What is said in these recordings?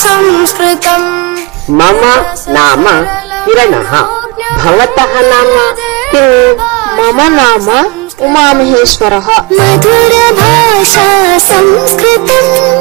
संस्कृतम्। मम नाम किरणः। भवतः नाम किम् मम नाम उमामहेश्वरः। मधुरभाषा संस्कृतम्।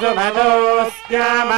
सुमतोऽस्याम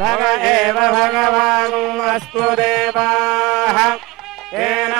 भग एव भगवान् अस्तु देवाः। तेन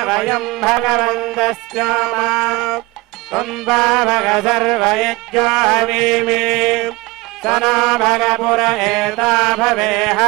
भग सर्वयज्ञावीमि स भगपुर एता भवेह।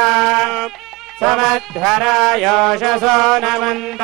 समध्वरायोषसो नमन्त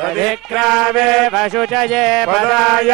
दधिक्रावे पशुचये पदाय।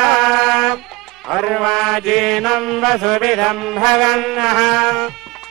अर्वाजीनम् वसुविधम् भगन्नः।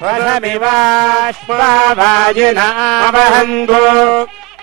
वसमिवाश्वाजिनावहन्तु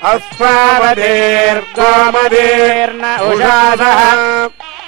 अस्वावधीर्गोमदीर्न उषासः।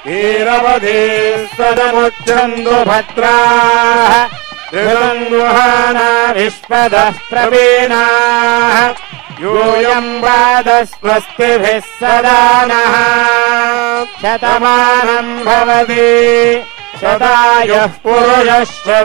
वीरवधी सदमुच्छन्तु भद्राः। त्रिगुहाना विश्वदः प्रवीणाः। यूयम् वादस्वस्तिभिः सदा नः। शतमानम् भवति सदायः पुरुषश्चेन्द्रियः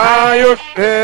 आयुष्येवेन्द्रिये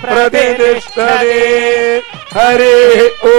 प्रतिष्ठति। हरिः ओ।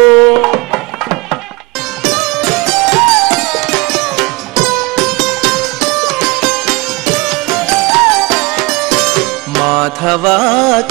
माधवा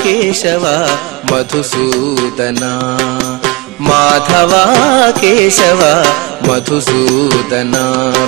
केशव मधुसूदना माधवा केशव मधुसूदना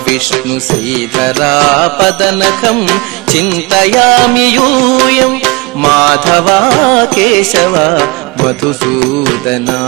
विष्णुश्रीधरा पदनखं चिन्तयामि यूयम् माधवा केशव मधुसूदना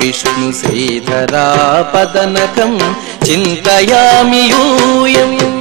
विष्णुश्रीधरा पदनखं चिन्तयामि यूयम्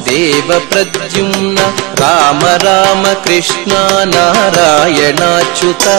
वासुदेव प्रद्युम्न राम कृष्ण नारायणाच्युता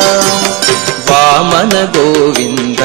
वामन गोविन्द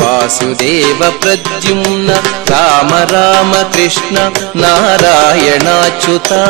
वासुदेव प्रद्युम्न राम राम कृष्ण नारायणाच्युता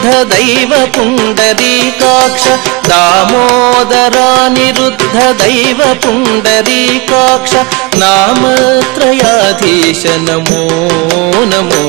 दामोदरानिरुद्ध दैव पुण्डरीकाक्ष दामोदरानिरुद्ध दैव पुण्डरीकाक्ष नामत्रयाधीश नमो नमो।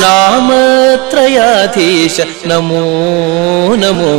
नामत्रयाधीश नमो नमो।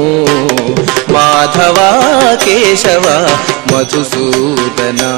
माधवा केशव मधुसूदना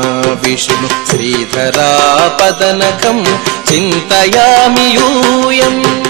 विष्णु श्रीधरा पदनखं चिन्तयामि यूयम्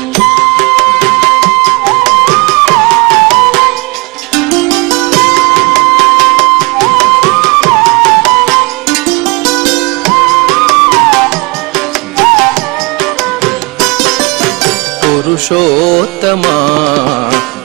पुरुषोत्तमा।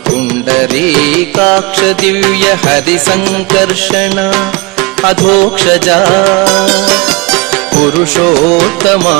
पुण्डरीकाक्ष दिव्य हरिसङ्कर्षण अधोक्षजा। पुरुषोत्तमा।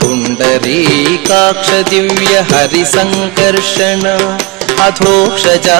पुण्डरीकाक्ष दिव्य हरिसङ्कर्षण अधोक्षजा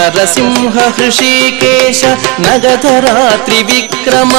नरसिंह हृषीकेश नगधरात्रिविक्रम।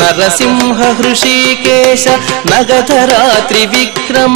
नरसिंह हृषीकेश नगधरात्रिविक्रम।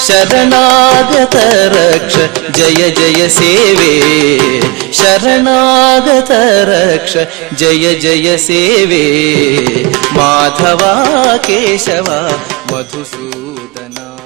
शरणागत रक्ष जय जय सेवे। शरणागत रक्ष जय जय सेवे। माधवा केशव मधुसूदना